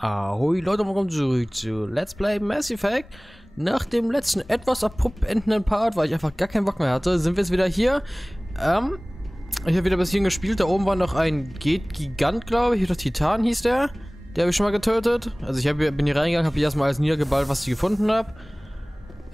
Ahoi Leute, willkommen zurück zu Let's Play Mass Effect. Nach dem letzten etwas abrupt endenden Part, weil ich einfach gar keinen Bock mehr hatte, sind wir jetzt wieder hier. Ähm, ich habe wieder bis hierhin gespielt. Da oben war noch ein Gigant, glaube ich. Oder Titan hieß der. Der habe ich schon mal getötet. Also ich hab, bin hier reingegangen, habe hier erstmal alles niedergeballt, was ich gefunden habe.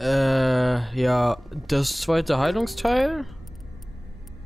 Äh, ja, das zweite Heilungsteil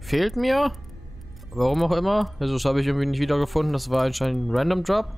fehlt mir. Warum auch immer. Also das habe ich irgendwie nicht wiedergefunden. Das war anscheinend ein Random Drop.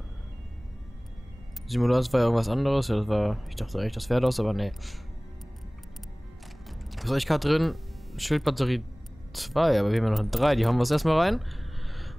Simulanz war ja irgendwas anderes. Ja, das war. Ich dachte eigentlich, das wäre das, aber nee. Was habe ich gerade drin? Schildbatterie 2, aber wir haben ja noch 3. Die haben wir erstmal rein.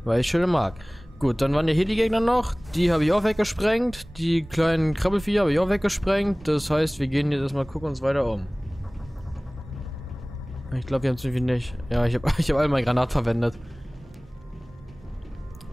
Weil ich Schilde mag. Gut, dann waren ja hier die Gegner noch. Die habe ich auch weggesprengt. Die kleinen Krabbelviecher habe ich auch weggesprengt. Das heißt, wir gehen jetzt erstmal gucken uns weiter um. Ich glaube, wir haben es irgendwie nicht. Ja, ich habe ich hab all meine Granat verwendet.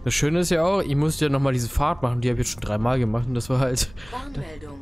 Das Schöne ist ja auch, ich musste ja nochmal diese Fahrt machen, die habe ich jetzt schon dreimal gemacht und das war halt... Warnmeldung.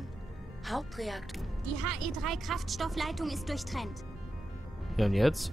Hauptreaktor. Die HE3-Kraftstoffleitung ist durchtrennt. Ja und jetzt?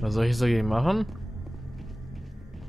Was soll ich jetzt dagegen machen?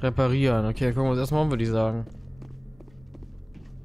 Reparieren. Okay, dann gucken wir uns erstmal um, würde ich sagen.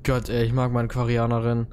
Gott, ey, ich mag meine Quarianerin.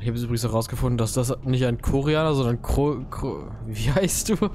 Ich habe übrigens herausgefunden, dass das nicht ein Koreaner, sondern Kro... Kro wie heißt du?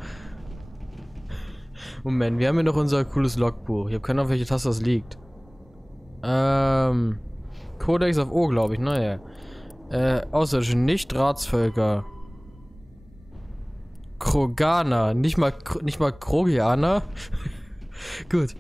Moment, wir haben hier noch unser cooles Logbuch. Ich habe keine Ahnung, welche Taste das liegt. Ähm... Codex auf O, glaube ich, naja. Äh, außerirdische Nicht-Ratsvölker. Kroganer, nicht mal, nicht mal Krogianer. Gut.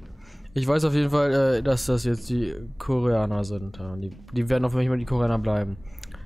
Ich weiß auf jeden Fall, äh, dass das jetzt die Koreaner sind. Die, die werden auf jeden Fall die Koreaner bleiben.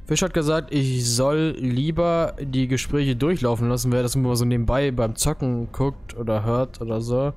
Fisch hat gesagt, ich soll lieber die Gespräche durchlaufen lassen, wer das immer so nebenbei beim Zocken guckt oder hört oder so.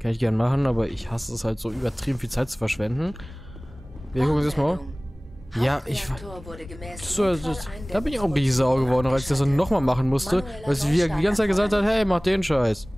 Kann ich gern machen, aber ich hasse es halt so übertrieben viel Zeit zu verschwenden. Wir gucken uns das mal Ja, ich so, das, Da bin ich auch richtig sauer geworden, als ich das dann nochmal machen musste, weil sie die ganze Zeit gesagt hat, hey, mach den Scheiß.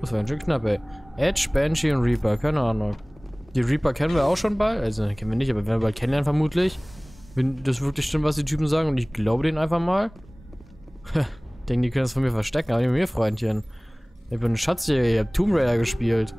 Das war ein schön knapp, ey. Edge, Banshee und Reaper, keine Ahnung. Die Reaper kennen wir auch schon bald. Also, kennen wir nicht, aber werden wir bald kennenlernen vermutlich. Wenn das wirklich stimmt, was die Typen sagen und ich glaube denen einfach mal. Denken, die können das von mir verstecken, aber nicht mit mir, Freundchen. Ich bin ein Schatzjäger, ich hab Tomb Raider gespielt.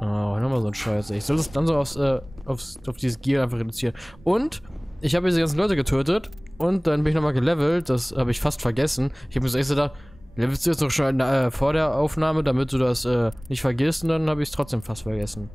Oh, nochmal so ein Scheiß. Ich soll das dann so aufs, äh, aufs, auf dieses Gear einfach reduzieren. Und ich habe diese ganzen Leute getötet und dann bin ich nochmal gelevelt. Das habe ich fast vergessen. Ich habe mir so echt gedacht, levelst du jetzt noch schon äh, vor der Aufnahme, damit du das äh, nicht vergisst und dann habe ich es trotzdem fast vergessen.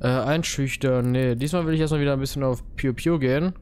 Äh, einschüchtern. Nee, diesmal will ich erstmal wieder ein bisschen auf Pew Pew gehen.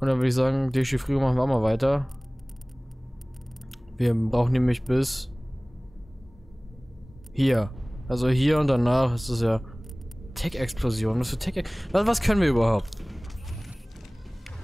Und dann würde ich sagen, Dechiffrierung machen wir auch mal weiter. Wir brauchen nämlich bis hier. Also hier und danach ist es ja Tech-Explosion. Was für Tech... Was, was können wir überhaupt?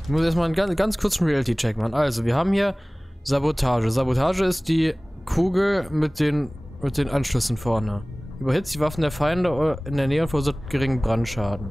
Ich muss erstmal einen ganz, ganz kurzen Reality-Check machen. Also, wir haben hier Sabotage. Sabotage ist die Kugel mit den mit den Anschlüssen vorne. Überhitzt die Waffen der Feinde in der Nähe und verursacht geringen Brandschaden.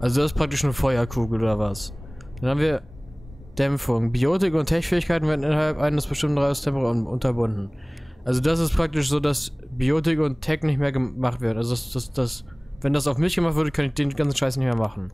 Also das ist praktisch eine Feuerkugel oder was. Dann haben wir Dämpfung. Biotik und Tech-Fähigkeiten werden innerhalb eines bestimmten Radiustemperatur unterbunden. Also das ist praktisch so, dass Biotik und Tech nicht mehr gemacht werden. Also das, das, das, wenn das auf mich gemacht würde, kann ich den ganzen Scheiß nicht mehr machen.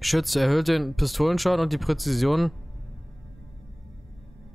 Schütze erhöht den Pistolenschaden und die Präzision.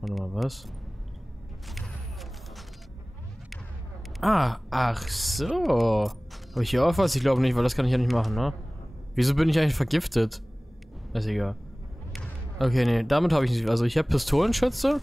Warte mal, was? Ah, ach so. Habe ich hier auch was? Ich glaube nicht, weil das kann ich ja nicht machen, ne? Wieso bin ich eigentlich vergiftet? Ist egal. Okay, nee, damit habe ich nicht. Also ich habe Pistolenschütze.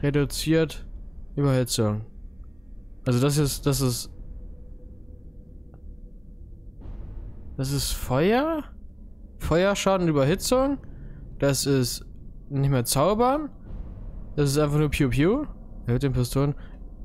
Reduziert Überhitzung. Also das ist, das ist... Das ist Feuer? Feuerschaden, Überhitzung. Das ist nicht mehr Zaubern. Das ist einfach nur Pew Pew. Erhöht den Pistolen.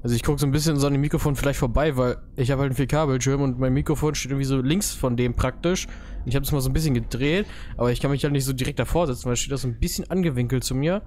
Also ich gucke so ein bisschen so an dem Mikrofon vielleicht vorbei, weil ich habe halt einen 4K-Bildschirm und mein Mikrofon steht irgendwie so links von dem praktisch. Ich habe es mal so ein bisschen gedreht, aber ich kann mich halt nicht so direkt davor setzen, weil steht da so ein bisschen angewinkelt zu mir.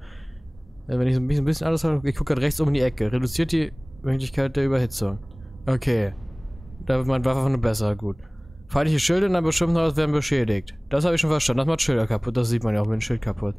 Äh, wenn ich so ein bisschen, ein anders habe, ich gucke gerade rechts um die Ecke. Reduziert die Möglichkeit der Überhitzung. Okay. Da wird mein Waffe nur besser, gut. Feindliche Schilde in einem bestimmten Haus werden beschädigt. Das habe ich schon verstanden. Das macht Schilder kaputt. Das sieht man ja auch mit dem Schild kaputt.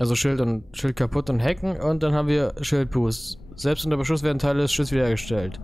Also Schild und Schild kaputt und hacken und dann haben wir Schildboost. Selbst unter Beschuss werden Teile des Schilds wiederhergestellt.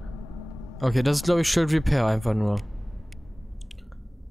Okay, das ist glaube ich Schild Repair einfach nur.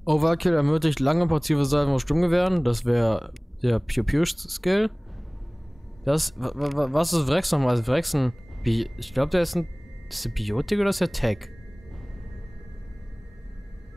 Overkill ermöglicht lange portive Salven aus Sturmgewehren. Das wäre der Pew Pew Skill. Das, wa- wa- was ist Vrex nochmal? Ist Vrex ein, Bi ich glaube, der ist ein, ist der Biotik oder ist der Tech?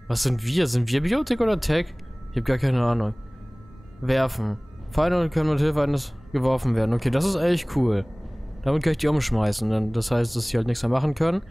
Was sind wir? Sind wir Biotik oder Tech? Ich habe gar keine Ahnung. Werfen. Feinde können mit Hilfe eines geworfen werden. Okay, das ist eigentlich cool. Damit kann ich die umschmeißen. Dann, das heißt, dass sie halt nichts mehr machen können.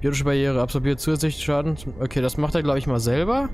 Biotische Barriere absorbiert zusätzlich Schaden. Okay, das macht er, glaube ich, mal selber.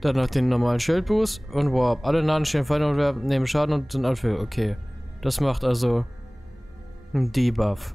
Dann noch den normalen Schildboost und Warp. Alle nahen stehen Feinde und nehmen Schaden und sind Anführer. Okay. Das macht also einen Debuff.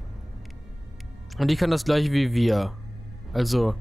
Und die kann das gleiche wie wir. Also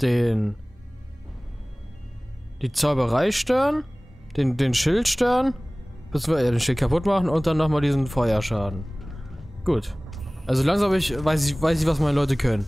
den die Zauberei stören, den, den Schild stören, bis wir ja, den Schild kaputt machen und dann nochmal diesen Feuerschaden. Gut. Also langsam ich, weiß ich, weiß ich, was meine Leute können.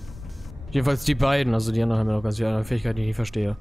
Jedenfalls die beiden, also die anderen haben ja noch ganz viele andere Fähigkeiten, die ich nicht verstehe.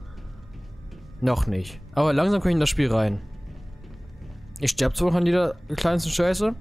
Noch nicht. Aber langsam komme ich in das Spiel rein. Ich sterbe zwar noch an jeder kleinsten Scheiße.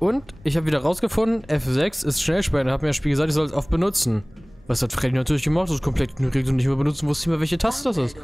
Und ich habe wieder rausgefunden, F6 ist Schnellsperren. Hat mir das Spiel gesagt, ich soll es oft benutzen. Was hat Freddy natürlich gemacht, das ist komplett ignoriert und nicht mehr benutzen, wusste nicht mehr, welche Taste das ist.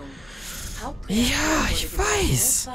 Ja, ich weiß.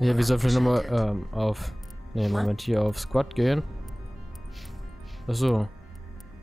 Ja, wir sollten vielleicht nochmal ähm, auf. Ne, Moment, hier auf Squad gehen. Achso.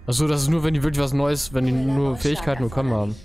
Achso, das ist nur, wenn die wirklich was Neues, wenn die nur Fähigkeiten bekommen haben.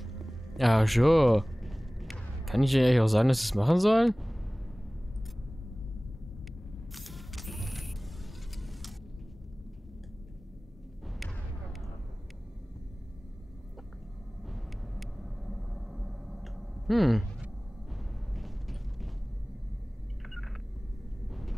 Ja, sure. Kann ich ja eigentlich auch sagen, dass sie es machen sollen? Hm.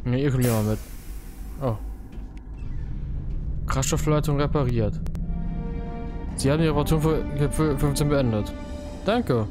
Ne, ihr kommt ja mal mit. Oh. Kraftstoffleitung repariert. Sie haben die Reparatur für, für 15 beendet. Danke.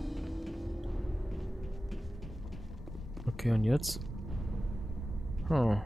Okay, und jetzt? Hm.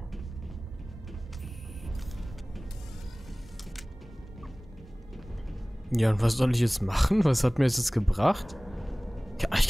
Ja, und was soll ich jetzt machen? Was hat mir das jetzt gebracht?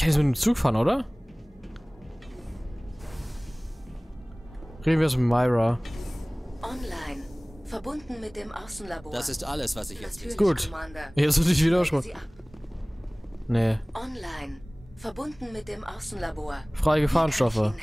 Ich kann jetzt mit dem Zug fahren, oder? Reden wir jetzt mit Myra. Online. Verbunden mit dem Außenlabor. Das ist alles, was ich jetzt Gut. Commander. Jetzt muss ich wieder schon. Nee. Online. Verbunden mit dem Außenlabor. Freie Gefahrenstoffe.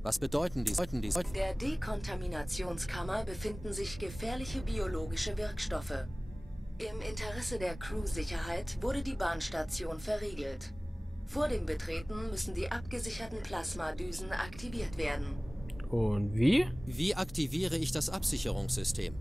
Was bedeuten die? Bedeuten die? Der Dekontaminationskammer befinden sich gefährliche biologische Wirkstoffe. Im Interesse der Crew-Sicherheit wurde die Bahnstation verriegelt. Vor dem Betreten müssen die abgesicherten Plasmadüsen aktiviert werden. Und wie? Wie aktiviere ich das Absicherungssystem?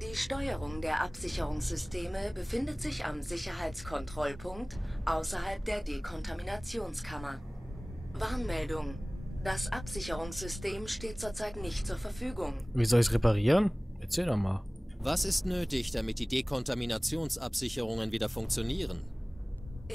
Die Steuerung der Absicherungssysteme befindet sich am Sicherheitskontrollpunkt außerhalb der Dekontaminationskammer. Warnmeldung. Das Absicherungssystem steht zurzeit nicht zur Verfügung. Wie soll ich es reparieren? Erzähl doch mal. Was ist nötig, damit die Dekontaminationsabsicherungen wieder funktionieren?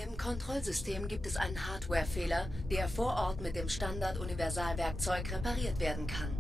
Im Kontrollsystem gibt es einen Hardwarefehler, der vor Ort mit dem Standard-Universalwerkzeug repariert werden kann.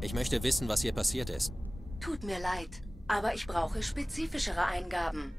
Ich möchte wissen, was hier passiert ist. Tut mir leid, aber ich brauche spezifischere Eingaben.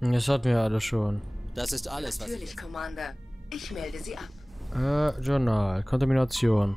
Das hatten wir alles schon. Das ist alles, was ich Natürlich, Commander. Ich melde Sie ab. Äh, Journal. Kontamination.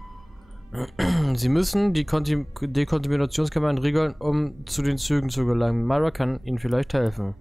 Sie müssen die Konti Dekontaminationskammer entriegeln, um zu den Zügen zu gelangen. Myra kann Ihnen vielleicht helfen.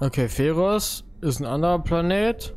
Okay, Feros ist ein anderer Planet.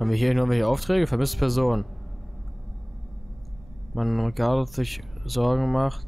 Haben wir hier noch welche Aufträge? Vermisste Person. Man Ricardo sich Sorgen macht.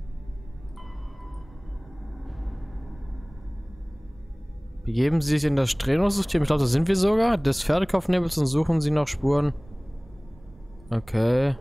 Begeben Sie sich in das Strenus-System. Ich glaube, da sind wir sogar. Des Pferdekopfnebels und suchen Sie nach Spuren. Okay.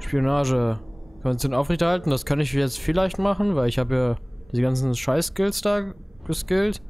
Spionage. Kondition aufrechterhalten. Das kann ich jetzt vielleicht machen, weil ich habe ja die ganzen Scheiß-Skills da geskillt.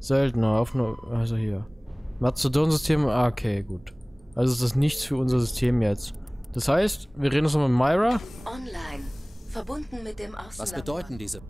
Seltener. Auf nur. Also hier. Mastodon-System. Ah, okay, gut. Also ist das nichts für unser System jetzt. Das heißt, wir reden uns noch mit Myra. Online. Verbunden mit dem. Was bedeuten diese?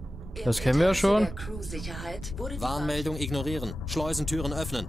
Das kennen wir ja schon. Warnmeldung ignorieren. Schleusentüren öffnen.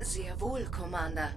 Sehr wohl, Commander.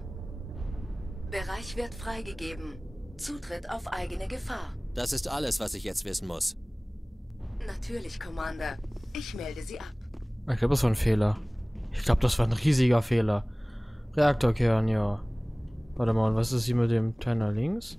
Bereich wird freigegeben. Zutritt auf eigene Gefahr. Das ist alles, was ich jetzt wissen muss. Natürlich, Commander. Ich melde Sie ab. Ich glaube, das war ein Fehler. Ich glaube, das war ein riesiger Fehler. Reaktorkern, ja. Warte mal, und was ist hier mit dem Teil nach links?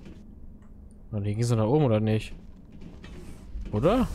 Oder links sind nach oben oder nicht? Oder?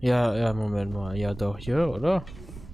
Ja, ja, Moment mal. Ja, doch, hier, oder?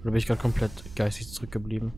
Oder bin ich gerade komplett geistig zurückgeblieben?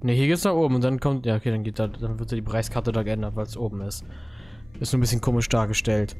Ne, hier geht's nach oben und dann kommt. Ja, okay, dann geht da, dann wird die Preiskarte da geändert, weil es oben ist. Ist nur ein bisschen komisch dargestellt.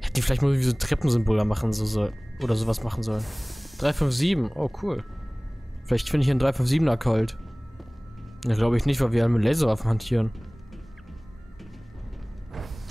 Hätten die vielleicht mal wie so ein Treppensymbol da machen so, so oder sowas machen sollen. 357, oh cool. Vielleicht finde ich hier einen 357er Colt. Ja, glaube ich nicht, weil wir ja mit Laserwaffen hantieren.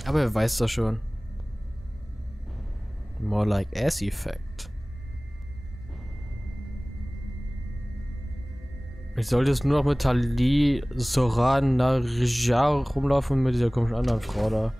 Aber wer weiß das schon. More like ass effect. Ich sollte jetzt nur noch mit Tali Soran Narjar rumlaufen mit dieser komischen anderen Frau da.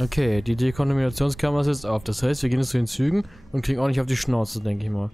Okay, die Dekontaminationskammer ist jetzt auf. Das heißt, wir gehen jetzt zu den Zügen und kriegen auch nicht auf die Schnauze, denke ich mal.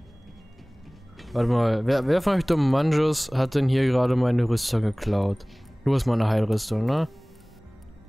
Warte mal, wer, wer von euch dummen Manjus hat denn hier gerade meine Rüstung geklaut? Nur ist meine Heilrüstung, ne?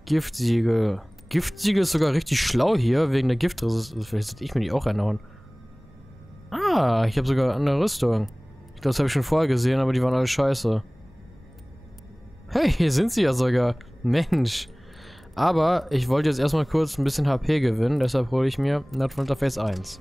Giftsiegel. Giftsiegel ist sogar richtig schlau hier, wegen der Giftresistenz. Vielleicht sollte ich mir die auch reinhauen. Ah, ich habe sogar eine andere Rüstung. Ich glaube, das habe ich schon vorher gesehen, aber die waren alle scheiße. Hey, hier sind sie ja sogar. Mensch. Aber ich wollte jetzt erstmal kurz ein bisschen HP gewinnen, deshalb hole ich mir Netflix Interface 1.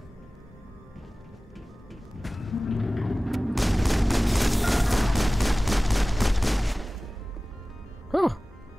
Oh,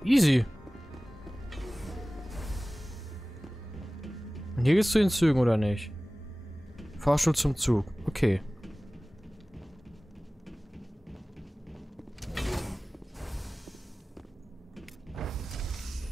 easy. Und hier gehst du in Zügen, oder nicht? Fahrstuhl zum Zug. Okay.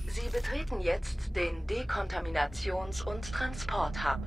Sie betreten jetzt den Dekontaminations- und Transport-Hub.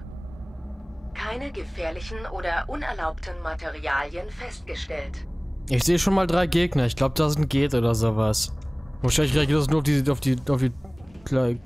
Keine gefährlichen oder unerlaubten Materialien festgestellt. Ich sehe schon mal drei Gegner. Ich glaube, da sind Geht oder sowas. Wahrscheinlich reagiert das nur auf die, auf die, auf die,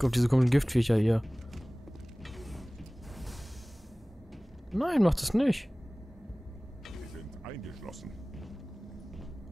auf diese komischen Giftviecher hier. Nein, macht es nicht. Sie sind eingeschlossen.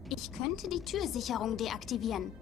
Ich könnte die Türsicherung deaktivieren.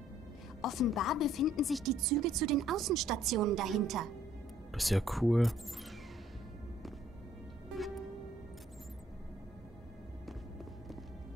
Offenbar befinden sich die Züge zu den Außenstationen dahinter. Das ist ja cool.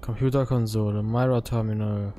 Computerkonsole, Myra Terminal.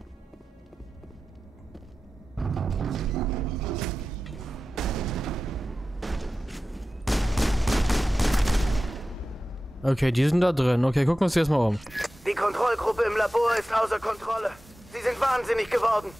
Okay, die sind da drin. Okay, gucken wir uns die erstmal um. Die Kontrollgruppe im Labor ist außer Kontrolle. Sie sind wahnsinnig geworden.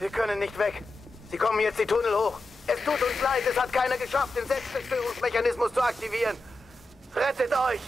Wir können nicht weg. Sie kommen jetzt die Tunnel hoch. Es tut uns leid, es hat keiner geschafft, den Selbstzerstörungsmechanismus zu aktivieren. Rettet euch!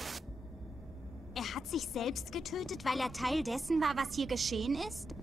Er hat sich selbst getötet, weil er Teil dessen war, was hier geschehen ist?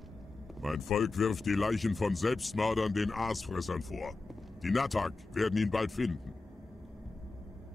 Mein Volk wirft die Leichen von Selbstmördern den Aasfressern vor. Die Natak werden ihn bald finden.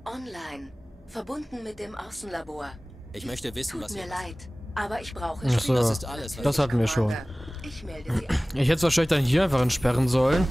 Online. Verbunden mit dem Außenlabor. Ich möchte wissen, Tut was mir leid, aber ich brauche Ach so. Das ist alles, was Das hatten wir schon. Ich melde Sie an. Ich hätte es wahrscheinlich dann hier einfach entsperren sollen.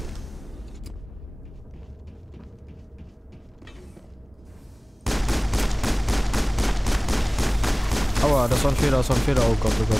Aua, das war ein Fehler, das war ein Fehler. Oh Gott, oh Gott.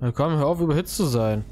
Na komm, hör auf, überhitzt zu sein.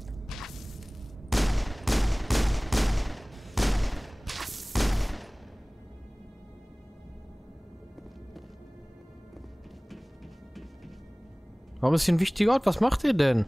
Warum ist hier ein wichtiger Ort? Was macht ihr denn?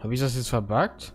Habe ich das jetzt verbuggt?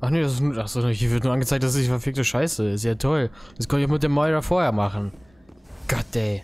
Ach nee, das ist nur. Achso, hier wird nur angezeigt, dass ich verfickte Scheiße ist. Ja toll. Das konnte ich auch mit dem Moira vorher machen. Gott ey.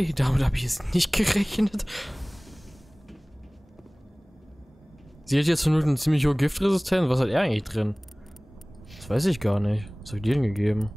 Okay, damit habe ich jetzt nicht gerechnet. Sie hat jetzt nur eine ziemlich hohe Giftresistenz. Was hat er eigentlich drin? Das weiß ich gar nicht. Was habe ich dir denn gegeben?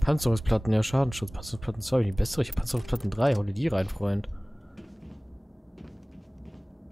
Panzerungsplatten, ja, Schadenschutz. Panzerungsplatten 2, die bessere. Ich habe Panzerungsplatten 3. Hau dir die rein, Freund.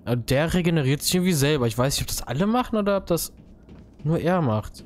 Aber der regeneriert sich irgendwie selber. Ich weiß nicht, ob das alle machen oder ob das nur er macht.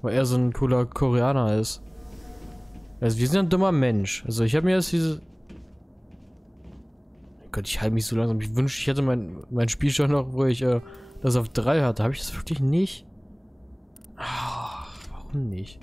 Weil er so ein cooler Koreaner ist. Also wir sind ein dummer Mensch. Also ich habe mir jetzt diese... Gott, ich halte mich so langsam. Ich wünschte, ich hätte mein, mein Spiel schon noch, wo ich äh, das auf 3 hatte. Habe ich das wirklich nicht? Ach, warum nicht?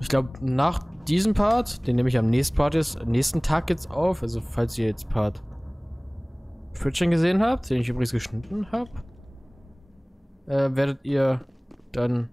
Ich glaube, nach diesem Part, den nehme ich am nächsten Part jetzt, nächsten Tag jetzt auf, also falls ihr jetzt Part 14 gesehen habt, den ich übrigens geschnitten habe, äh, werdet ihr dann...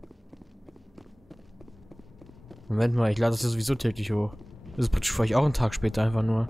Moment mal, ich lade das ja sowieso täglich hoch. Das ist praktisch für euch auch ein Tag später einfach nur.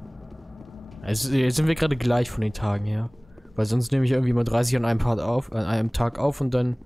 Also jetzt sind wir gerade gleich von den Tagen her. Weil sonst nehme ich irgendwie mal 30 an einem Part auf, an einem Tag auf und dann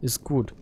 ist gut.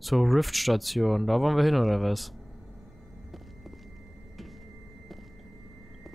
Zur Rift-Station. Da wollen wir hin, oder was?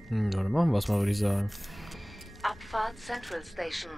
Hm, dann machen wir es mal, würde ich sagen. Abfahrt Central Station.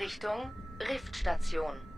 Richtung Riftstation.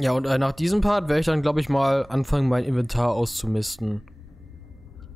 Ja, und äh, nach diesem Part werde ich dann, glaube ich, mal anfangen, mein Inventar auszumisten.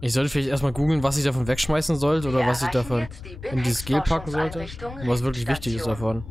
Ich sollte vielleicht erstmal googeln, was ich davon wegschmeißen sollte oder Wir was ich davon die in dieses Gel packen sollte. Und was wirklich wichtig ist davon.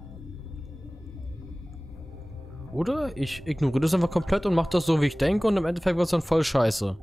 Oder ich ignoriere das einfach komplett und mache das so, wie ich denke und im Endeffekt wird es dann voll scheiße.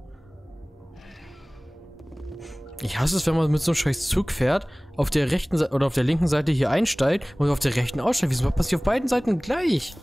Ich hasse es, wenn man mit so einem scheiß Zug fährt, auf der rechten Seite oder auf der linken Seite hier einsteigt und auf der rechten aussteigt. Wieso passiert auf beiden Seiten gleich?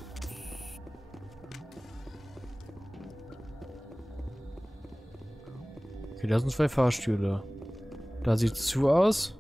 Okay, da sind zwei Fahrstühle. Da sieht's zu aus.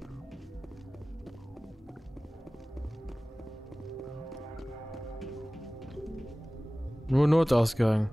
Nur Notausgang.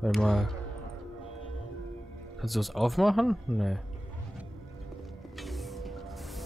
Warte mal. Kannst du das aufmachen? Nee.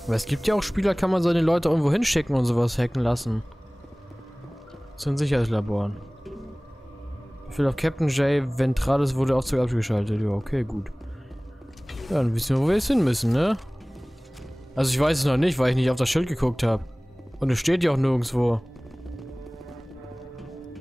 Aber es gibt ja auch Spieler, kann man seine Leute irgendwo hinschicken und sowas hacken lassen. Zu den Sicherheitslaboren. Befehl auf Captain J. Ventrales wurde Aufzug abgeschaltet. Ja, okay, gut. Ja, dann wissen wir, wo wir jetzt hin müssen, ne? Also ich weiß es noch nicht, weil ich nicht auf das Schild geguckt habe. Und es steht ja auch nirgendwo.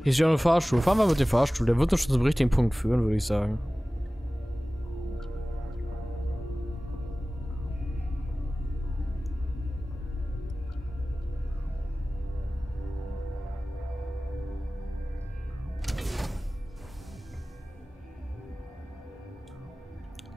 Hier ist ja auch ein Fahrstuhl. Fahren wir mit dem Fahrstuhl. Der wird uns schon zum richtigen Punkt führen, würde ich sagen.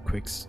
Quicks.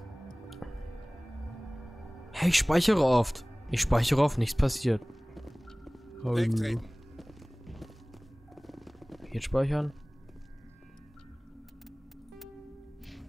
Hey, ich speichere oft. Ich speichere oft, nichts passiert. Hallo. Wegtreten. Jetzt speichern.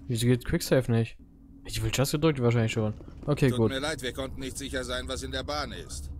Wieso geht Quicksave nicht? Ich will Just gedrückt wahrscheinlich schon. Okay, Tut gut. mir leid, wir konnten nicht sicher sein, was in der Bahn ist.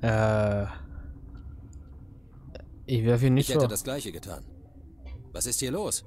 Äh. Ich werfe ihn nicht Ich hätte so. das gleiche getan. Was ist hier los?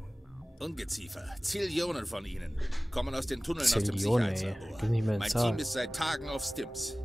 Ungeziefer. Zillionen von ihnen. Kommen aus den Tunneln aus dem Zillionen. Sicherheitslabor. Mein Zahlen. Team ist seit Tagen auf Stims.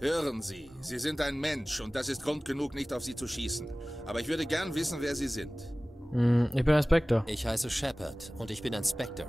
Hören Sie, Sie sind ein Mensch und das ist Grund genug, nicht auf Sie zu schießen. Aber ich würde gern wissen, wer Sie sind. Hm, ich bin ein Spectre. Ich heiße Shepard und ich bin ein Spectre.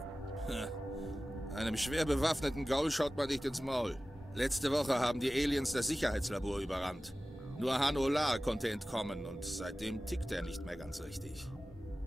Einem schwer bewaffneten Gaul schaut man nicht ins Maul. Letzte Woche haben die Aliens das Sicherheitslabor überrannt. Nur Han Olar konnte entkommen und seitdem tickt er nicht mehr ganz richtig.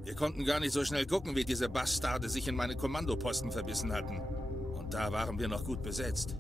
Wir konnten gar nicht so schnell gucken, wie diese Bastarde sich in meine Kommandoposten verbissen hatten. Und da waren wir noch gut besetzt.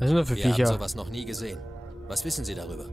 Was sind das für Wir haben Viecher? sowas noch nie gesehen. Was wissen Sie darüber?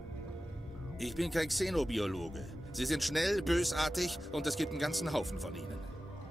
Ich bin kein Xenobiologe. Sie sind schnell, bösartig und es gibt einen ganzen Haufen von ihnen.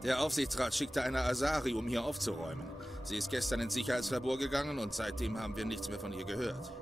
Der Aufsichtsrat schickte eine Asari, um hier aufzuräumen. Sie ist gestern ins Sicherheitslabor gegangen und seitdem haben wir nichts mehr von ihr gehört.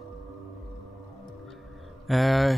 Äh.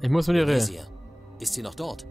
Ich muss mit dir reden. Ist sie noch dort?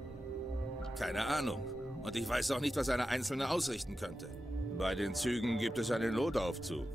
Keine Ahnung. Und ich weiß auch nicht, was eine Einzelne ausrichten könnte. Bei den Zügen gibt es einen Notaufzug.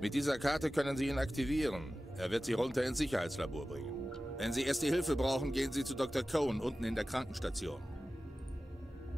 Mit dieser Karte können Sie ihn aktivieren. Er wird Sie runter ins Sicherheitslabor bringen. Wenn Sie erste Hilfe brauchen, gehen Sie zu Dr. Cohn unten in der Krankenstation.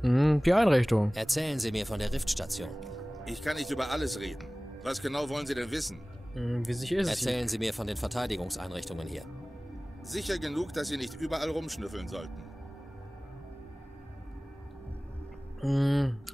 Hm, die Einrichtung. Erzählen Sie mir von der Riftstation. Ich kann nicht über alles reden. Was genau wollen Sie denn wissen? Hm, wie sicher ist es? Erzählen Sie mir von den Verteidigungseinrichtungen hier. Sicher genug, dass Sie nicht überall rumschnüffeln sollten.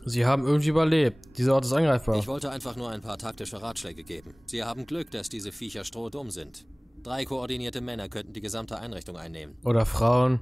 Sie haben irgendwie überlebt. Dieser Ort ist angreifbar. Ich wollte einfach nur ein paar taktische Ratschläge geben. Sie haben Glück, dass diese Viecher strohdumm sind. Drei koordinierte Männer könnten die gesamte Einrichtung einnehmen. Oder Frauen.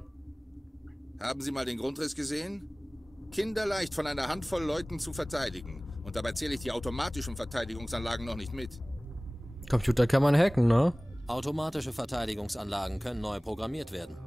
Haben Sie mal den Grundriss gesehen? Kinderleicht von einer Handvoll Leuten zu verteidigen. Und dabei zähle ich die automatischen Verteidigungsanlagen noch nicht mit. Computer kann man hacken, ne? Automatische Verteidigungsanlagen können neu programmiert werden.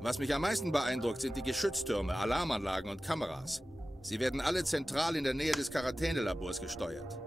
Was mich am meisten beeindruckt, sind die Geschütztürme, Alarmanlagen und Kameras. Sie werden alle zentral in der Nähe des Quarantänelabors gesteuert.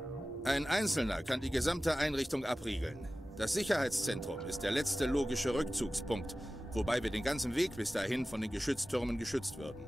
Ein Einzelner kann die gesamte Einrichtung abriegeln. Das Sicherheitszentrum ist der letzte logische Rückzugspunkt, wobei wir den ganzen Weg bis dahin von den Geschütztürmen geschützt würden.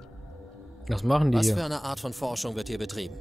Was machen die Was hier? für eine Art von Forschung wird hier betrieben?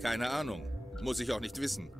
Keine Ahnung. Muss ich auch nicht wissen.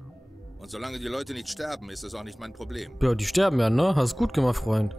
Und solange die Leute nicht sterben, ist es auch nicht mein Problem. Ja, die sterben ja, ne? Hast gut gemacht, Freund.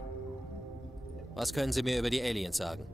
Was können Sie mir über die Aliens sagen?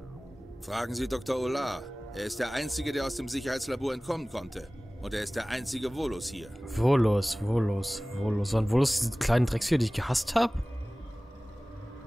Fragen Sie Dr. Olar. Er ist der Einzige, der aus dem Sicherheitslabor entkommen konnte. Und er ist der einzige Volus hier. Volos, Volos, Volos. Waren Volos diese kleinen Drecksvieh, die ich gehasst habe?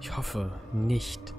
Ich hoffe nicht.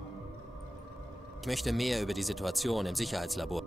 Ich möchte mehr über die Situation im Sicherheitslabor.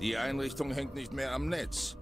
Die Einrichtung hängt nicht mehr am Netz.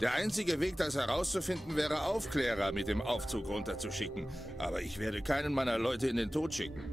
Der einzige Weg, das herauszufinden, wäre Aufklärer mit dem Aufzug runterzuschicken. Aber ich werde keinen meiner Leute in den Tod schicken.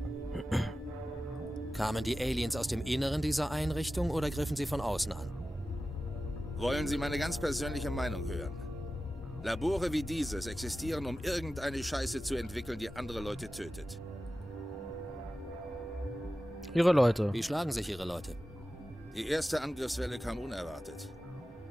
Kamen die Aliens aus dem Inneren dieser Einrichtung oder griffen sie von außen an? Wollen Sie meine ganz persönliche Meinung hören? Labore wie dieses existieren, um irgendeine Scheiße zu entwickeln, die andere Leute tötet. Ihre Leute. Wie schlagen sich Ihre Leute? Die erste Angriffswelle kam unerwartet.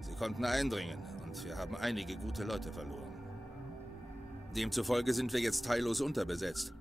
Sie konnten eindringen und wir haben einige gute Leute verloren. Demzufolge sind wir jetzt teillos unterbesetzt.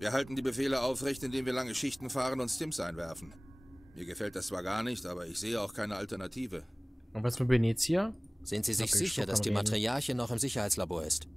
Wir halten die Befehle aufrecht, indem wir lange Schichten fahren und Stims einwerfen. Mir gefällt das zwar gar nicht, aber ich sehe auch keine Alternative. Und was mit Benezia? Sind Sie sich sicher, dass die Reden. Matriarchin noch im Sicherheitslabor ist?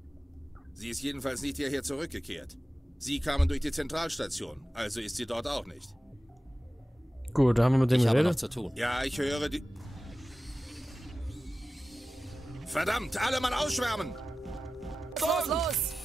Sie ist jedenfalls nicht hierher zurückgekehrt. Sie kamen durch die Zentralstation, also ist sie dort auch nicht. Gut, da haben wir mit denen Ich habe noch zu tun. Ja, ich höre die... Verdammt, alle Mann ausschwärmen! Los, los!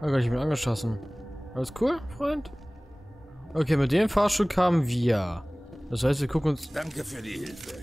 Oh Gott, ich bin angeschossen. Alles cool, Freund? Okay, mit dem Fahrstuhl kamen wir. Das heißt, wir gucken uns... Danke für die Hilfe.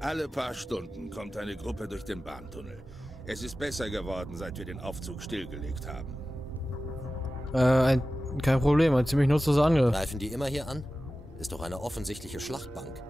Alle paar Stunden kommt eine Gruppe durch den Bahntunnel. Es ist besser geworden, seit wir den Aufzug stillgelegt haben. Äh, ein, kein Problem, ein ziemlich nutzloser Angriff. Greifen die immer hier an? Ist doch eine offensichtliche Schlachtbank.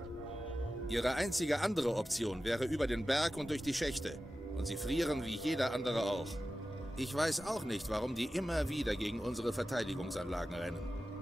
Ihre einzige andere Option wäre über den Berg und durch die Schächte. Und sie frieren wie jeder andere auch. Ich weiß auch nicht, warum die immer wieder gegen unsere Verteidigungsanlagen rennen.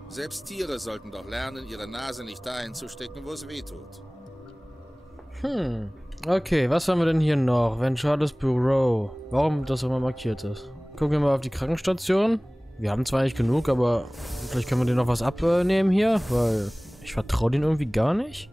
Selbst Tiere sollten doch lernen, ihre Nase nicht dahin zu stecken, wo es weh tut. Hm. Okay, was haben wir denn hier noch? Ventrales Bureau. Warum das immer markiert ist. Gucken wir mal auf die Krankenstation. Wir haben zwar nicht genug, aber vielleicht können wir denen noch was abnehmen hier, weil ich vertraue denen irgendwie gar nicht.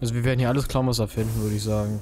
Also wir werden hier alles Klaumwasser finden, würde ich sagen.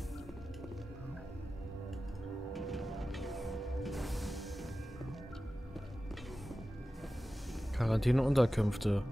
Quarantäneunterkünfte.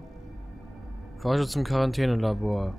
Forscher zum Quarantänelabor.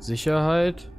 Sicherheit.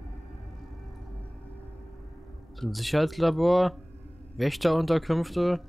Zum Sicherheitslabor. Wächterunterkünfte.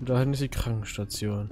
Und da hinten ist die Krankenstation.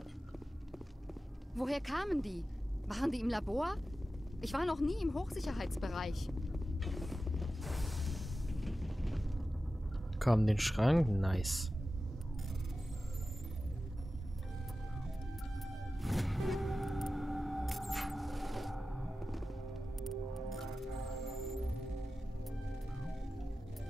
Woher kamen die? Waren die im Labor? Ich war noch nie im Hochsicherheitsbereich. Kam den Schrank. Nice.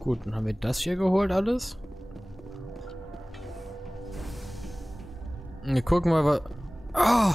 Gut, dann haben wir das hier geholt alles. Wir gucken mal, was... Oh!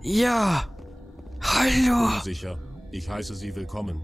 Ja! Hallo! Sicher. Ich heiße Sie willkommen.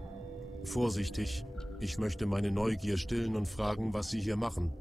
Vorsichtig. Ich möchte meine Neugier stillen und fragen, was Sie hier machen.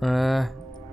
Äh,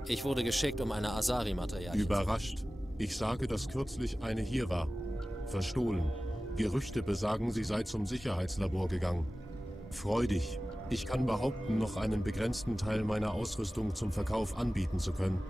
Ich wurde geschickt, um eine Asari-Material. Überrascht. Ich sage, dass kürzlich eine hier war. Verstohlen. Gerüchte besagen, sie sei zum Sicherheitslabor gegangen. Freudig. Ich kann behaupten, noch einen begrenzten Teil meiner Ausrüstung zum Verkauf anbieten zu können.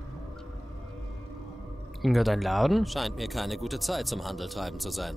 Inga, dein Laden? Scheint mir keine gute Zeit zum Handel treiben zu sein.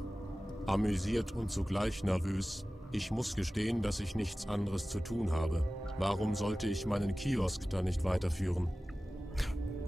Amüsiert und zugleich nervös. Ich muss gestehen, dass ich nichts anderes zu tun habe. Warum sollte ich meinen Kiosk da nicht weiterführen?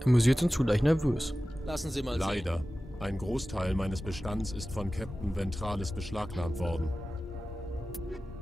Amüsiert und zugleich nervös. Lassen Sie mal Leider. Ein Großteil meines Bestands ist von Captain Ventralis beschlagnahmt worden.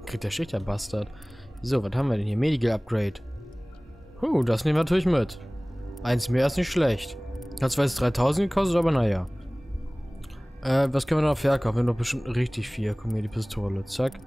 Kriegt der Schicht, der Bastard. So, was haben wir denn hier? Medical Upgrade. Huh, das nehmen wir natürlich mit. Eins mehr ist nicht schlecht. Hat zwar jetzt 3000 gekostet, aber naja. Äh, was können wir noch verkaufen? Wir haben doch bestimmt richtig viel. Guck mir die Pistole. Zack.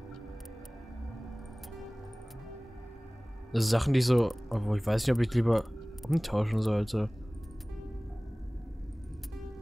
Das sind Sachen, die so... Obwohl, ich weiß nicht, ob ich lieber umtauschen sollte.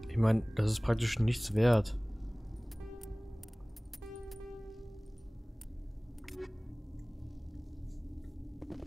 Ich meine, das ist praktisch nichts wert.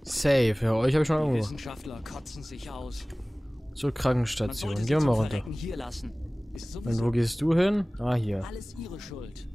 Safe, ja, euch habe ich schon irgendwo. Wissenschaftler kotzen sich aus. Zur Krankenstation. Gehen wir mal runter. Verrecken hier lassen. Ist Und wo gehst du hin? Ah, hier. alles ihre Schuld.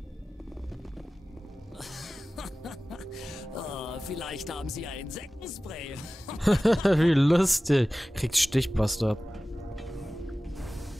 oh, vielleicht haben sie ein Insektenspray. Wie lustig. Kriegt Stichbastard.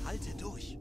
Halte durch.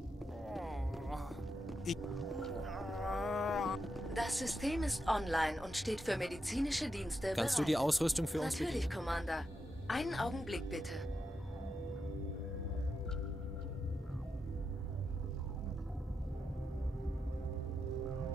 Das System ist online und steht für medizinische Dienste Kannst du bereit. die Ausrüstung für uns bedienen? Natürlich, Commander. Einen Augenblick bitte.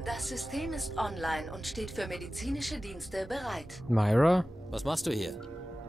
Das System ist online und steht für medizinische Dienste bereit. Myra? Was machst du hier?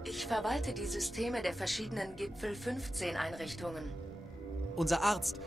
Ich verwalte die Systeme der verschiedenen Gipfel 15 Einrichtungen. Unser Arzt.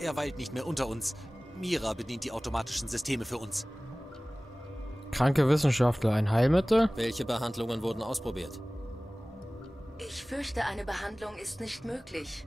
Er weilt nicht mehr unter uns. Mira bedient die automatischen Systeme für uns. Kranke Wissenschaftler. Ein Heilmittel? Welche Behandlungen wurden ausprobiert? Ich fürchte, eine Behandlung ist nicht möglich.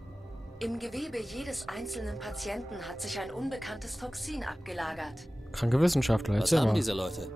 Im Gewebe jedes einzelnen Patienten hat sich ein unbekanntes Toxin abgelagert. Kranke Wissenschaftler. Was haben mal. diese Leute?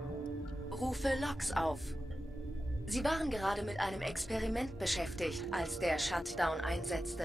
Rufe Loks auf. Sie waren gerade mit einem Experiment beschäftigt, als der Shutdown einsetzte.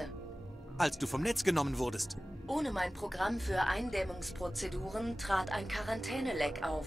Als du vom Netz genommen wurdest. Ohne mein Programm für Eindämmungsprozeduren trat ein Quarantäneleck auf.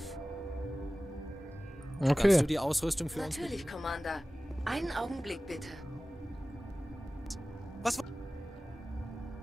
Kannst du Okay. die Ausrüstung für uns Natürlich, Commander. Einen Augenblick bitte.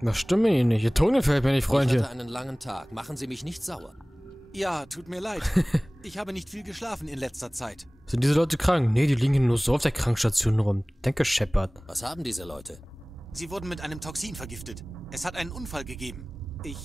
Was stimmt mit Ihnen nicht? Ihr Ton gefällt mir nicht, Ich Freundchen. hatte einen langen Tag. Machen Sie mich nicht sauer. Ja, tut mir leid. Ich habe nicht viel geschlafen in letzter Zeit. Sind diese Leute krank? Nee, die liegen hier nur so auf der Krankstation rum. Denke, Shepard. Was haben diese Leute? Sie wurden mit einem Toxin vergiftet. Es hat einen Unfall gegeben. Ich.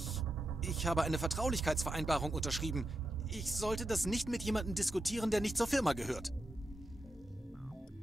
Ich habe eine Vertraulichkeitsvereinbarung unterschrieben. Ich sollte das nicht mit jemandem diskutieren, der nicht zur Firma gehört.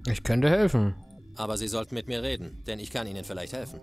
Ich könnte helfen. Aber Sie sollten mit mir reden, denn ich kann Ihnen vielleicht helfen.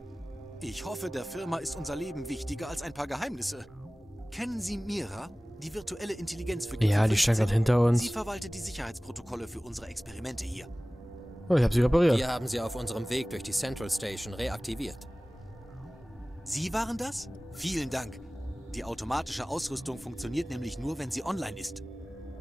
Ich hoffe, der Firma ist unser Leben wichtiger als ein paar Geheimnisse. Kennen Sie Mira, die virtuelle Intelligenz für Ja, die stand 15? gerade hinter uns. Sie verwaltet die Sicherheitsprotokolle für unsere Experimente hier. Oh, ich habe sie repariert. Wir haben sie auf unserem Weg durch die Central Station reaktiviert. Sie waren das? Vielen Dank. Die automatische Ausrüstung funktioniert nämlich nur, wenn sie online ist.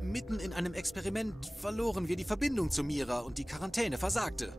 Mitten in einem Experiment verloren wir die Verbindung zu Mira und die Quarantäne versagte.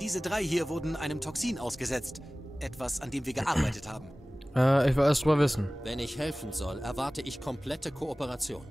Diese drei hier wurden einem Toxin ausgesetzt. Etwas, an dem wir gearbeitet haben. Äh, ich will erst drüber wissen. Wenn ich helfen soll, erwarte ich komplette Kooperation.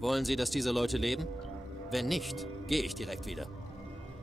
Wollen Sie, dass diese Leute leben? Wenn nicht, gehe ich direkt wieder.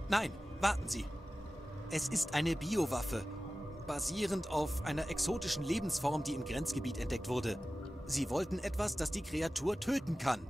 Nein, warten Sie. Es ist eine Biowaffe, basierend auf einer exotischen Lebensform, die im Grenzgebiet entdeckt wurde. Sie wollten etwas, das die Kreatur töten kann.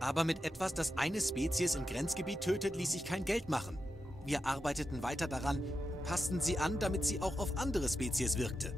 Aber mit etwas, das eine Spezies im Grenzgebiet tötet, ließ sich kein Geld machen. Wir arbeiteten weiter daran, passten sie an, damit sie auch auf andere Spezies wirkte.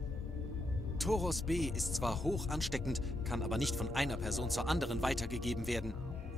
Toros B ist zwar hoch ansteckend, kann aber nicht von einer Person zur anderen weitergegeben werden.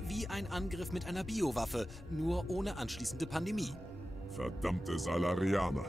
Wie ein Angriff mit einer Biowaffe, nur ohne anschließende Pandemie. Verdammte Salarianer.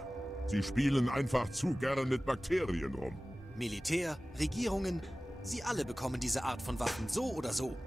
Sie spielen einfach zu gern mit Bakterien rum. Militär, Regierungen, sie alle bekommen diese Art von Waffen so oder so.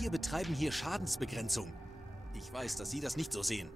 Wir betreiben hier Schadensbegrenzung. Ich weiß, dass Sie das nicht so sehen.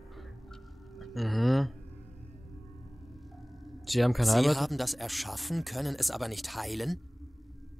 Mhm. Sie haben keine Sie Heimat? haben das erschaffen, können es aber nicht heilen?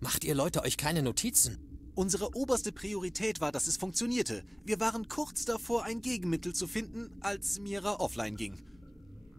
Macht ihr Leute euch keine Notizen? Unsere oberste Priorität war, dass es funktionierte. Wir waren kurz davor, ein Gegenmittel zu finden, als Mira offline ging.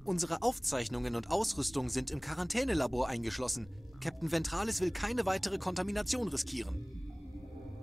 Unsere Aufzeichnungen und Ausrüstung sind im Quarantänelabor eingeschlossen. Captain Ventralis will keine weitere Kontamination riskieren.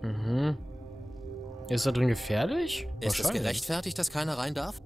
Mhm. Ist da drin gefährlich? Ist es gerechtfertigt, dass keiner rein darf?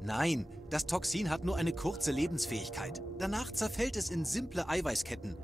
Nein, das Toxin hat nur eine kurze Lebensfähigkeit. Danach zerfällt es in simple Eiweißketten.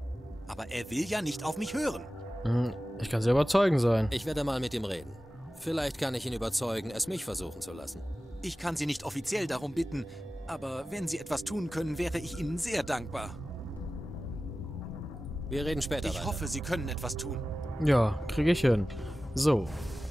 Aber er will ja nicht auf mich hören. Mhm. Ich kann sehr überzeugend sein. Ich werde mal mit ihm reden. Vielleicht kann ich ihn überzeugen, es mich versuchen zu lassen. Ich kann Sie nicht offiziell darum bitten, aber wenn Sie etwas tun können, wäre ich Ihnen sehr dankbar. Wir reden später Ich weiter. hoffe, Sie können etwas tun. Ja, kriege ich hin. So.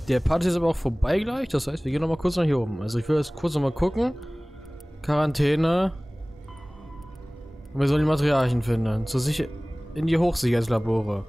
Der Part ist aber auch vorbei gleich. Das heißt, wir gehen nochmal kurz nach hier oben. Also ich will jetzt kurz nochmal gucken. Quarantäne. Und wir sollen die Materialien finden. Zur Sicher in die Hochsicherheitslabore.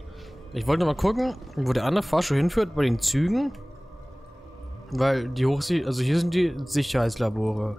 Ich wollte mal gucken, wo der andere Fahrstuhl hinführt, bei den Zügen. Weil die Hochsie... Also hier sind die Sicherheitslabore.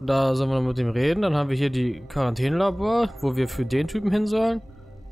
Da sollen wir mit dem reden. Dann haben wir hier die Quarantänelabor, wo wir für den Typen hin sollen.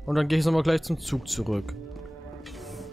Und dann gehe ich nochmal gleich zum Zug zurück.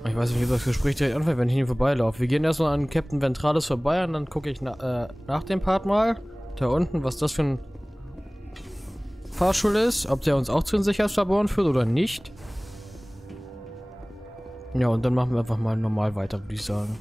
Ich weiß nicht, wie das Gespräch direkt anfängt, wenn ich hier vorbeilaufe. Wir gehen erstmal an Captain Ventralis vorbei und dann gucke ich na, äh, nach dem Part mal. Da unten, was das für ein Fahrschul ist. Ob der uns auch zu den Sicherheitslaboren führt oder nicht. Ja, und dann machen wir einfach mal normal weiter, würde ich sagen.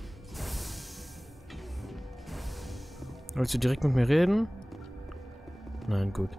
Willst du direkt mit mir reden? Nein, gut.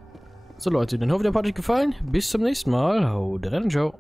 So Leute, dann hoffe ich, der Part hat euch gefallen. Bis zum nächsten Mal. Haut rein, ciao.